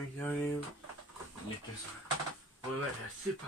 Yo, Yes, we're at the Super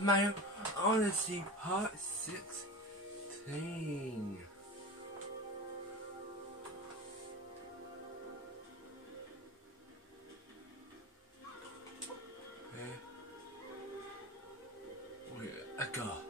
Mario Odyssey Part 16. Okay. Where I go?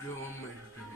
I do want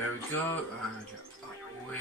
There we go, and up we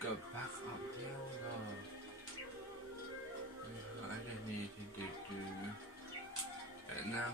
go back up the other. I didn't need to do. And now,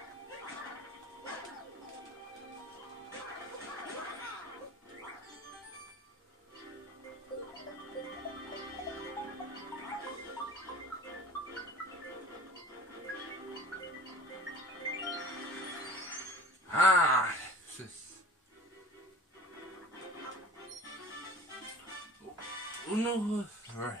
no, uh, right.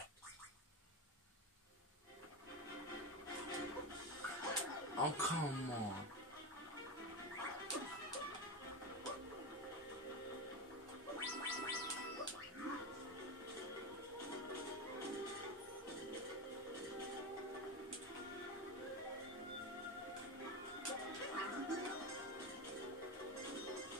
Oh come on.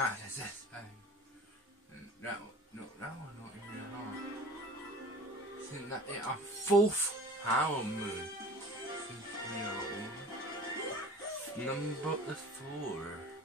Ah, that's this. Um, that no, that one not even at all. Isn't that it? A fourth power are number four.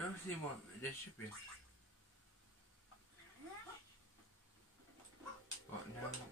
Don't want this should be. But now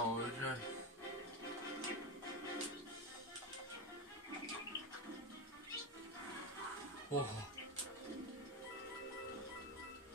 Oh, okay. Oh.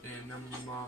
And number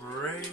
three.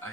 I.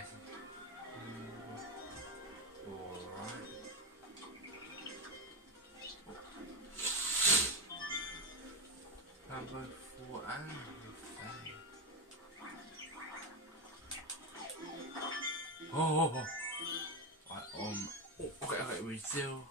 Alright. Number four and. Oh, oh, oh. Um, okay, okay, we still.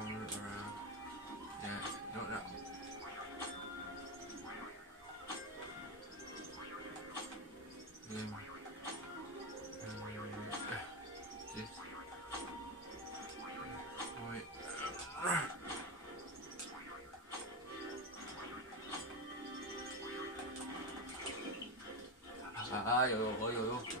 啊有有我有有。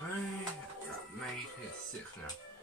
I made it sick now.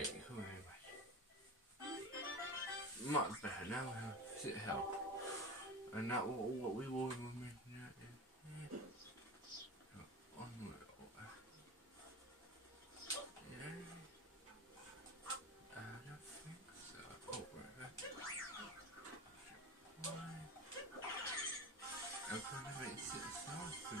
I'm trying to make it sound clear.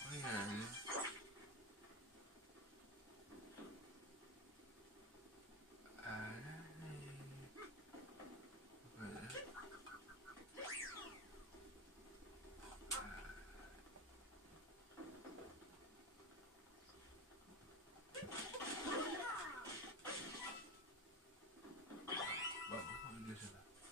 Oh yeah.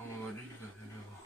Oh my god, you guys have never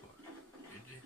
What? Did you?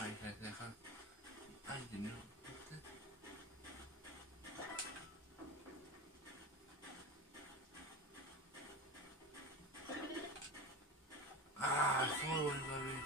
Has that happened? I didn't know. Ah, forward, baby.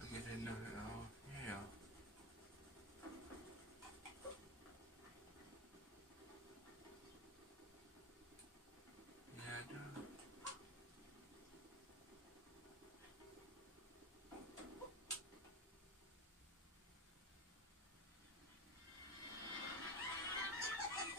I get to know it all. Yeah. Yeah, I do.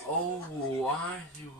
Oh, I you?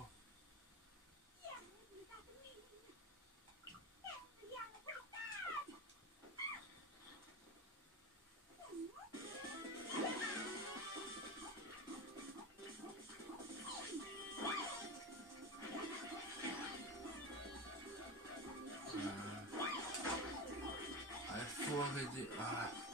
I forget the ah. There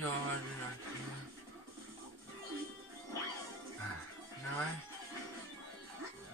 Died and I Nine.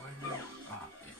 When ah, yeah.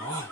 Oh.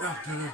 Yeah, no, no.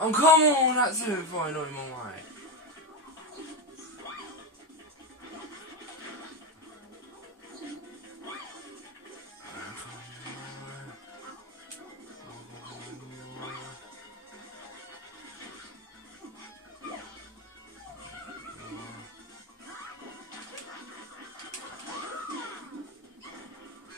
Oh, come on, that's it, fine, not my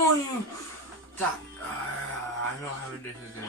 On, you. That. Uh, having this again.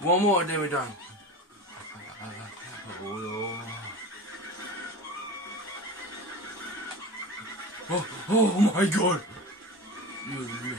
One more, then we're done. Oh, oh my god! You listen.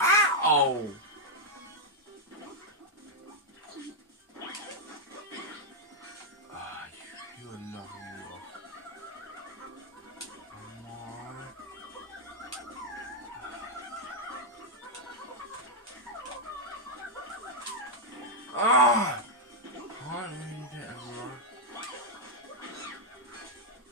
Ow! Ah, you, you are loving me off. Come on. Ah!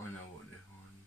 I know what this one.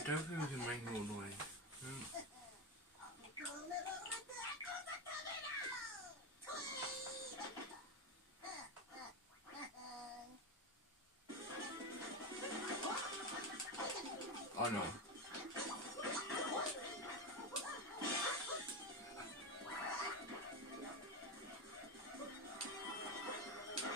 I don't think we can make it noise. Oh no.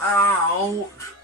Ouch!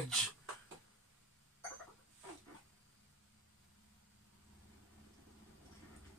Fudge.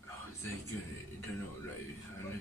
Oh, thank you. It don't know like honey.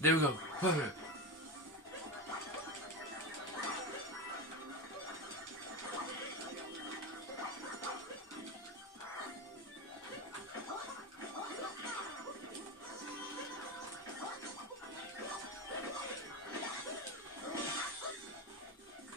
There we go. Perfect.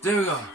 There we go.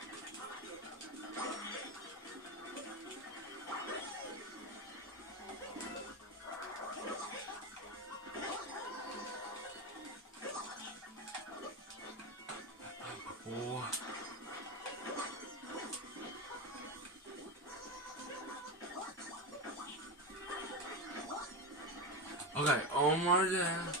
Okay, oh my Ah,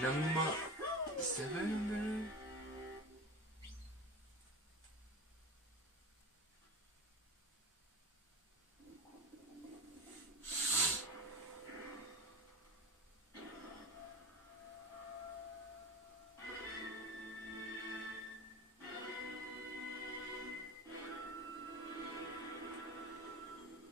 we go. Number seven.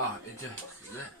Ah, it just that.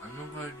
I'm not going to.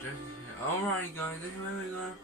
Just alright, guys. This is where we're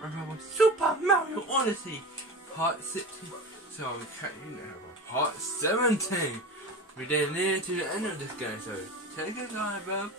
run over Super Mario Odyssey Part 16. So I'll catch you now Part 17. We did near to the end of this game, so take it, guys. Bye.